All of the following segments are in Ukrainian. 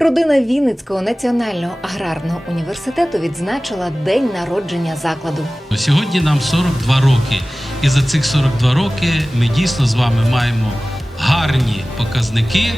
Родина Вінницького національного аграрного університету відзначила день народження закладу. Сьогодні нам 42 роки, і за цих 42 роки ми дійсно з вами маємо гарні показники.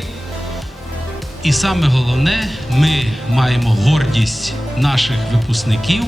І саме головне, ми маємо гордість наших випускників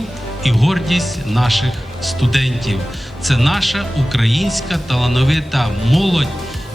і гордість наших студентів. Це наша українська талановита молодь,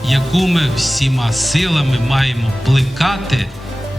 яку ми всіма силами маємо плекати,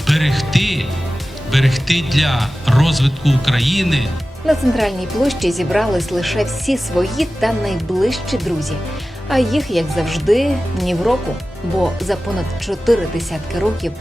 берегти, берегти для розвитку України. На центральній площі зібрались лише всі свої та найближчі друзі. А їх, як завжди, ні в року, бо за понад чотири десятки років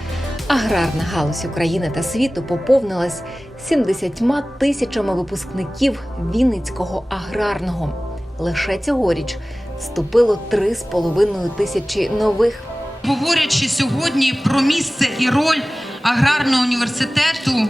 аграрна галузь України та світу поповнилась 70 тисячами випускників Вінницького аграрного. Лише цьогоріч вступило 3,5 тисячі нових Говорячи сьогодні про місце і роль аграрного університету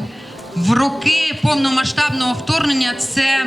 в роки повномасштабного вторгнення, це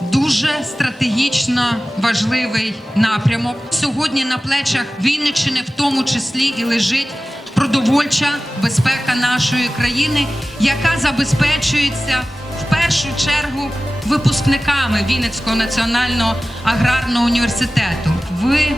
дуже стратегічно важливий напрямок. Сьогодні на плечах Вінниччини в тому числі і лежить продовольча безпека нашої країни, яка забезпечується в першу чергу випускниками Вінницького національного аграрного університету. Ви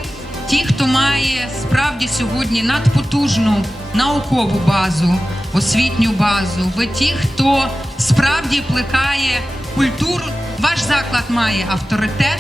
ті, хто має справді сьогодні надпотужну наукову базу, освітню базу, ви ті, хто справді плекає культуру. Ваш заклад має авторитет,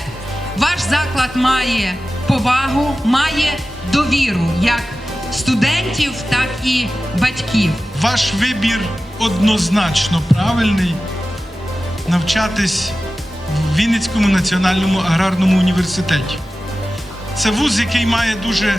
ваш заклад має повагу, має довіру як студентів, так і батьків. Ваш вибір однозначно правильний навчатись в Вінницькому національному аграрному університеті. Це вуз, який має дуже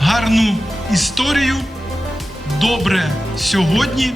гарну історію, добре сьогодні,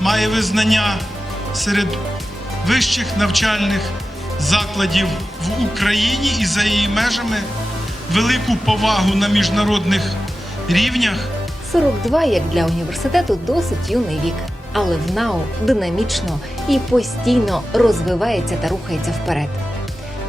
має визнання серед вищих навчальних закладів в Україні і за її межами, велику повагу на міжнародних рівнях. 42, як для університету, досить юний вік, але в НАУ динамічно і постійно розвивається та рухається вперед.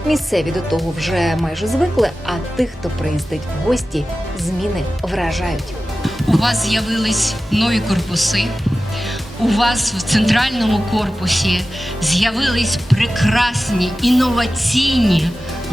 Місцеві до того вже майже звикли, а тих, хто приїздить в гості, зміни вражають. У вас з'явились нові корпуси. У вас в центральному корпусі з'явились прекрасні інноваційні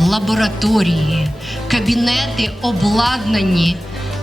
лабораторії, кабінети обладнані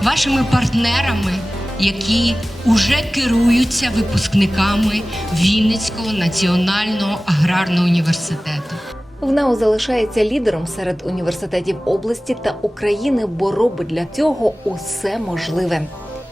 вашими партнерами, які уже керуються випускниками Вінницького національного аграрного університету. В НАУ залишається лідером серед університетів області та України, бо робить для цього усе можливе.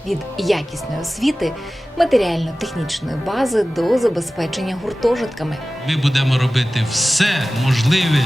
Від якісної освіти, матеріально-технічної бази до забезпечення гуртожитками. Ми будемо робити все можливе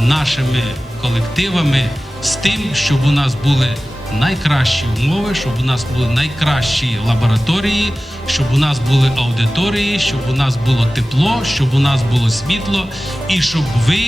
нашими колективами з тим, щоб у нас були найкращі умови, щоб у нас були найкращі лабораторії, щоб у нас були аудиторії, щоб у нас було тепло, щоб у нас було світло, і щоб ви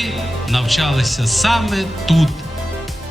навчалися саме тут.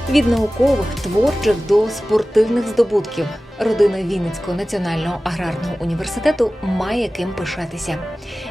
Від наукових, творчих до спортивних здобутків родина Вінницького національного аграрного університету має ким пишатися.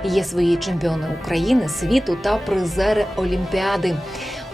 Є свої чемпіони України, світу та призери Олімпіади.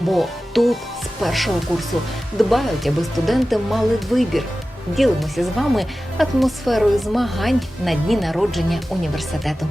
Бо тут з першого курсу дбають, аби студенти мали вибір. Ділимося з вами атмосферою змагань на дні народження університету.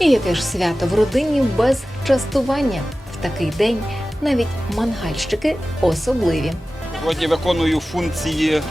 І яке ж свято в родині без частування в такий день навіть мангальщики особливі. Сьогодні виконую функції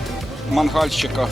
мангальщика.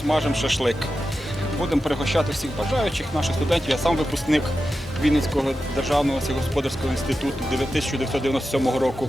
Смажемо шашлик. Будемо пригощати всіх бажаючих наших студентів. Я сам випускник Вінницького державного сільськогосподарського інституту 1997 року.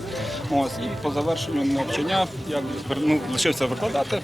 Ось, і по завершенню навчання я верну, лишився викладати,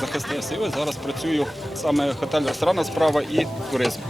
захистився. І ось зараз працюю саме готель-ресторанна справа і туризм.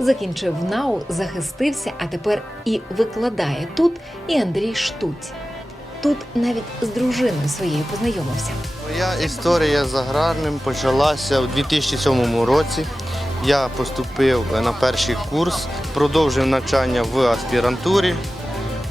Закінчив НАУ, захистився, а тепер і викладає тут і Андрій Штуць. Тут навіть з дружиною своєю познайомився. Моя історія з аграрним почалася у 2007 році. Я поступив на перший курс, продовжив навчання в аспірантурі,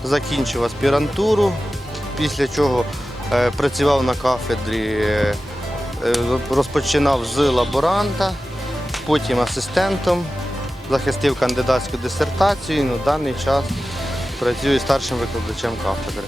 закінчив аспірантуру, після чого е, працював на кафедрі, е, е, розпочинав з лаборанта, потім асистентом захистив кандидатську дисертацію на даний час працюю старшим викладачем кафедри.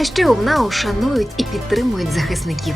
А ще у ВНАУ шанують і підтримують захисників,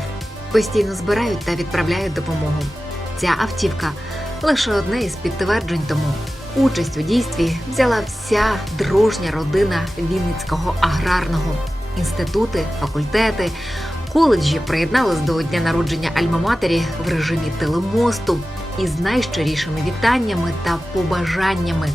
постійно збирають та відправляють допомогу. Ця автівка лише одне із підтверджень тому. Участь у дійстві взяла вся дружня родина Вінницького аграрного. Інститути, факультети, коледжі приєднались до дня народження Альма-Матері в режимі телемосту із найщирішими вітаннями та побажаннями.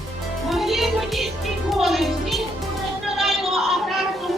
Подільський коледж, Вінницького національного аграрного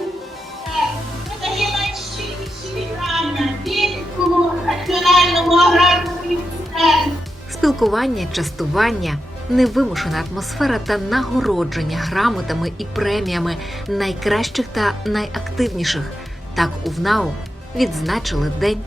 видає найщиріші вітання Вінницькому національному аграрному університету. Спілкування, частування, невимушена атмосфера та нагородження грамотами і преміями найкращих та найактивніших. Так у ВНАУ відзначили день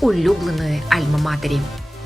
улюбленої Альма-Матері.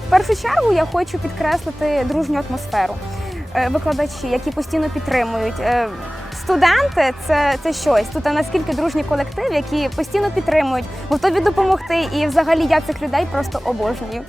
В першу чергу я хочу підкреслити дружню атмосферу. Е, Викладачі, які постійно підтримують. Е, Студенти це, це щось. Тут наскільки дружній колектив, які постійно підтримують, готові допомогти. І взагалі я цих людей просто обожнюю.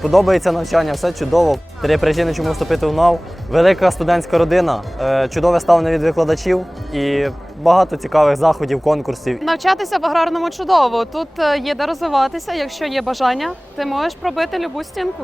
Подобається навчання, все чудово. Три причини, чому вступити в НАУ. Велика студентська родина, е, чудове ставлення від викладачів і багато цікавих заходів, конкурсів. Навчатися в аграрному чудово. Тут е, є де розвиватися. Якщо є бажання, ти можеш пробити любу стінку,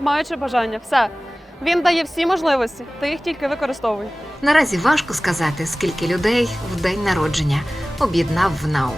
маючи бажання. Все. Він дає всі можливості, ти їх тільки використовуй. Наразі важко сказати, скільки людей в день народження об'єднав ВНАУ.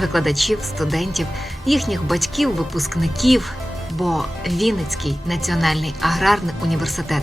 Викладачів, студентів, їхніх батьків, випускників. Бо Вінницький національний аграрний університет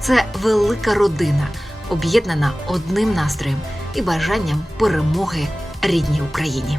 це велика родина, об'єднана одним настроєм і бажанням перемоги рідній Україні.